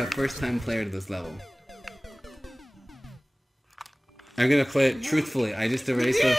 a first-time player to this level. I'm gonna play it truthfully. I just erased the...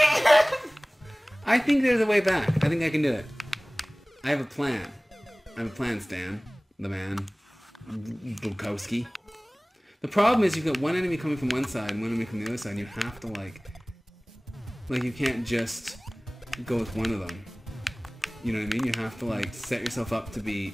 I think there's a way back. I think I can do it. I have a plan. I have a plan, Stan. The man. Bukowski. The problem is you've got one enemy coming from one side and one enemy from the other side, and you have to, like... Like, you can't just go with one of them. You know what I mean? You have to, like, set yourself up to be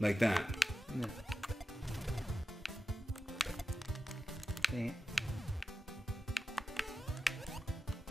like that. Yeah.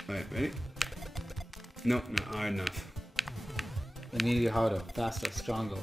Alright, ready? No, not hard enough. I need you harder, faster, stronger.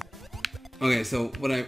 Okay, so what I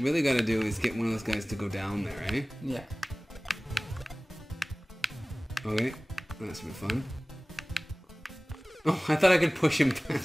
really gotta do is get one of those guys to go down there, eh? Yeah. Okay, that should be fun. Oh, I thought I could push him back.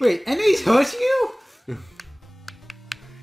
Wait, and he's hurt you?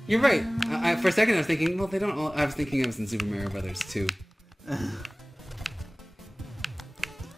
You're right. I, I, for a second I was thinking, well, they don't all... I was thinking I was in Super Mario Brothers too.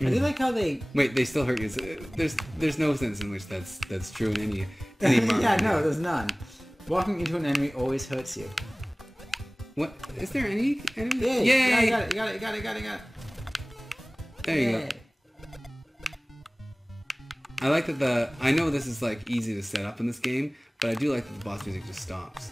I do like how they. Wait, they still hurt you. Uh, There's there's no sense in which that's that's true in any any yeah, no, there's none. Walking into an enemy always hurts you. What is there any? any? Yeah, Yay! you got it, you got it, you got it, you got it, you got it. There you go. I like that the. I know this is like easy to set up in this game, but I do like that the boss music just stops.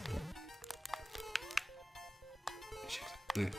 Okay.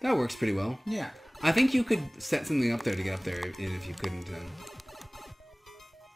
That works pretty well. Yeah. I think you could set something up there to get up there, and if you couldn't, um,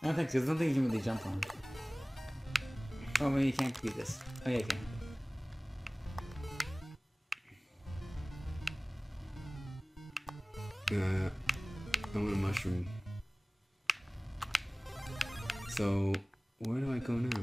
I don't think so. There's nothing you can really jump on. Oh, maybe you can't beat this. Oh, yeah, you can. uh, I want a mushroom. So, where do I go now?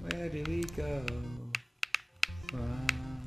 Where do we go?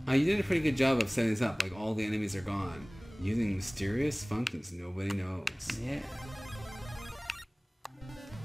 Uh, you did a pretty good job of setting this up. Like all the enemies are gone, using mysterious functions nobody knows. Yeah.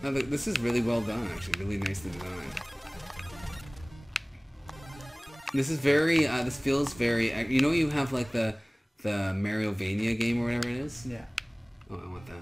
Now, th- this is really well done, actually. Really nicely designed. This is very. Uh, this feels very. You know, you have like the the Mariovania game or whatever it is. Yeah. Oh, I want that.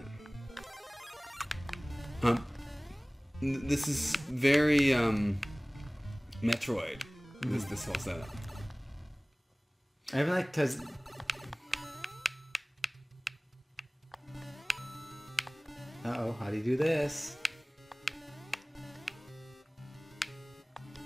Um, th- this is very um, Metroid. This this whole setup. I even like because. Uh oh, how do you do this?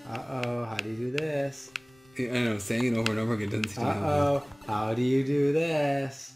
Uh oh, how do you do this? I don't know, saying it over and over again doesn't seem to Uh-oh, how do you do this?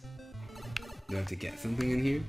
Do I have to get something in here?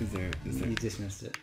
Is there? Is there? You just missed it.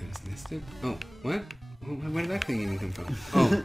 I just missed it. Oh, what? Where did that thing even come from? Oh,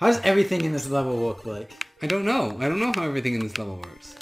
How does everything in this level look like? I don't know. I don't know how everything in this level works.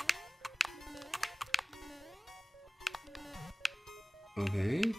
Okay.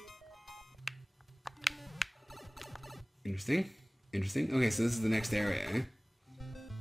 Interesting. Interesting. Okay, so this is the next area, eh?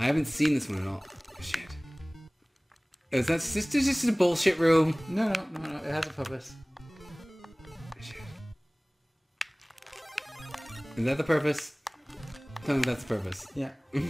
I haven't seen this one at all. Is that just, just, just a bullshit room? No, no, no, no, it has a purpose. Is that the purpose? Tell me that's the purpose. Yeah. I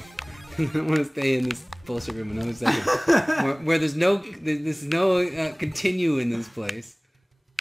don't want to stay in this bullshit room another second. where, where there's no, there's no uh, continue in this place.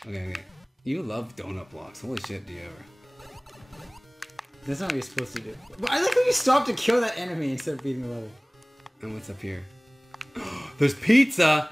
Okay, okay. You love donut blocks. Holy shit, do you ever? That's not what you're supposed to do. But I like how you stopped to kill that enemy instead of beating the level. And what's up here? there's pizza!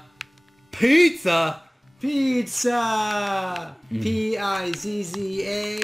Pizza! Pizza! P-I-Z-Z-A.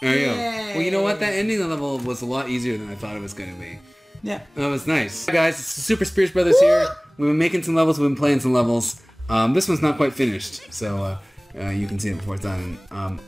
There you go. Well, you know what? That ending level was a lot easier than I thought it was going to be. Yeah. That was nice. Guys, it's Super Speers Brothers here. We've been making some levels, we've been playing some levels. Um, this one's not quite finished, so uh, uh, you can see it before it's done. Um,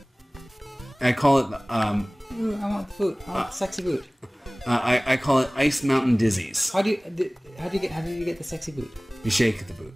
I call it, um, Ooh, I want food. I want sexy boot. uh, I, I call it Ice Mountain Dizzies. How do you how do you get how do you get the sexy boot? You shake the boot.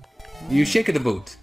You shake the boot.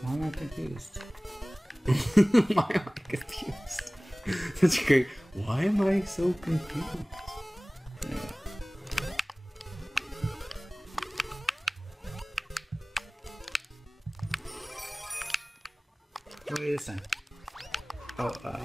Why am I confused? Why am I confused? That's great. Why am I so confused? What you this time? Oh, uh,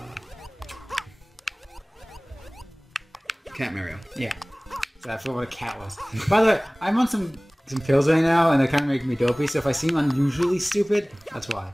Cat Mario. yeah. So I forgot what a cat was. By the way, I'm on some some pills right now, and they're kind of making me dopey. So if I seem unusually stupid, that's why.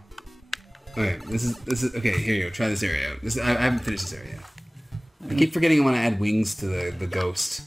Okay, this is this is okay. Here you go. Try this area out. This I, I haven't finished this area. I keep forgetting I want to add wings to the the ghost.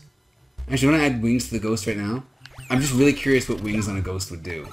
Actually, I want to add wings to the ghost right now. I'm just really curious what wings on a ghost would do.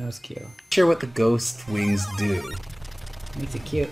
That was cute. Sure, what the ghost wings do. Makes it cute.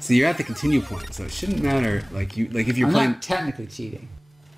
So you're at the continue point, so it shouldn't matter. Like you, like if you're I'm playing. technically cheating.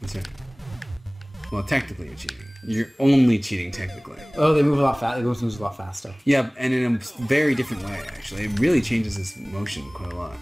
That's right. Well, technically you're cheating. You're only cheating technically. Oh, they move a lot fast. They moves a lot faster. Yeah, and in a very different way actually. It really changes his motion quite a lot.